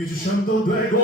용해 주셔도 되고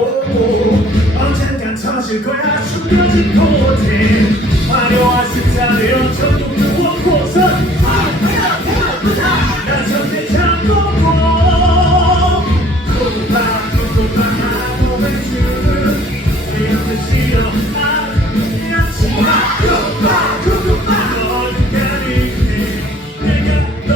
언젠간 터질 거야. 숨겨진 코어틴 화려한 식사를 엄청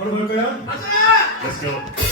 걸어볼 거야? 가자! Let's go.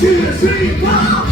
TNC Pop!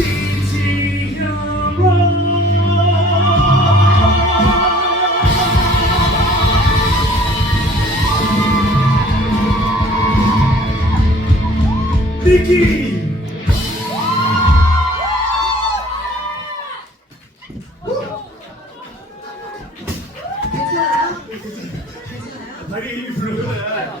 자기 이미 불렀구나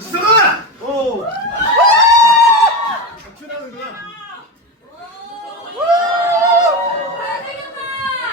수성아! 오 큐나는구나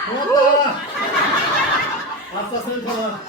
고맙다 아싸 센터다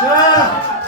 자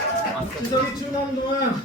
지성이 춤하는 동안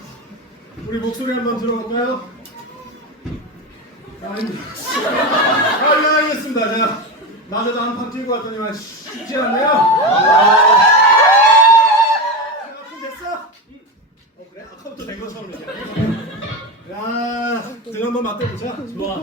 우리 목소리 한번 들어볼까요? 아, 힘들어. 아, 예, 알겠습니다. 자, 낮에도 한판 뛰고 왔더니만 쉽지 않네요. 생각좀 됐어? 어, 그래? 아까부터 된 것처럼 얘기해. 야, 등 한번 맞대보자. 좋아.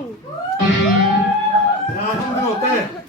야, 형들 어때?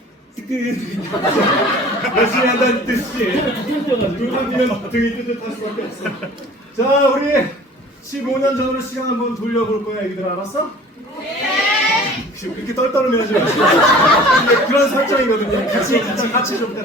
열심히 한다는 뜻이지. 누가 뛰면 등이 뜨뜻할 수밖에 없어. 자, 우리 15년 전으로 시간 한번 돌려볼 거야, 애기들 알았어? 네. 이렇게 떨떠름해야지 마. 근데 그런 설정이거든요. 같이 같이 같이 좀.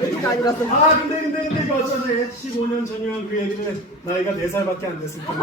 아 근데 근데 근데 이거 어쩌지? 15년 전이면 그 얘기는 나이가 4살밖에 안 됐을 텐데.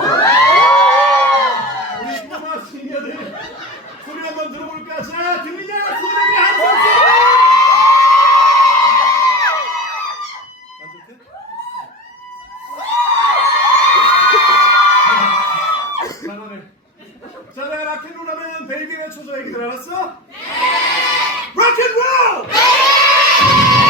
우리 꼬마 시니어들 소리 한번 들어볼까? 자 들리냐?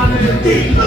오랜만에 뛰어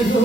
오늘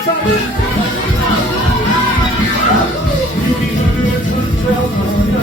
밤은 유리 눈을 던져버려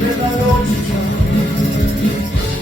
내 발로 지쳐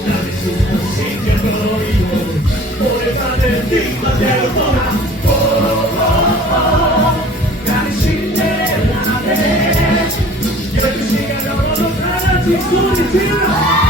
나를 숨어 신경거리고 오늘 밤은 네 맘대로 떠나 나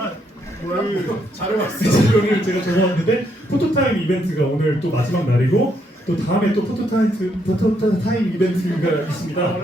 싶지만 그 자료학생 자료를 제가 적어왔는데 포토타임 이벤트가 오늘 또 마지막 날이고 또 다음에 또 포토타임 포토타임 이벤트가 있습니다.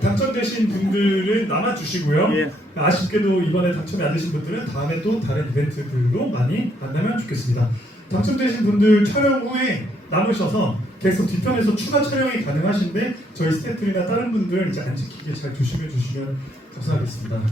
당첨되신 분들은 남아 주시고요. 예. 아쉽게도 이번에 당첨이 안 되신 분들은 다음에 또 다른 이벤트들로 많이 만나면 좋겠습니다. 당첨되신 분들 촬영 후에 남으셔서 계속 뒤편에서 추가 촬영이 가능하신데 저희 스태프들이나 다른 분들 이제 안 지키게 잘 조심해 주시면 감사하겠습니다.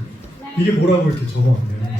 이게 뭐라고 이렇게 적어왔네요.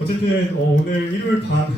어쨌든 어, 오늘 일요일 밤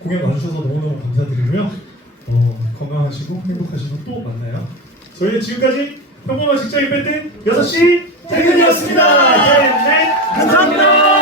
공연 와주셔서 너무너무 감사드리고요. 어, 건강하시고 행복하시고 또 만나요. 저희는 지금까지 평범한 직장인 밴드 6시 퇴근이었습니다. 네, 네, 감사합니다.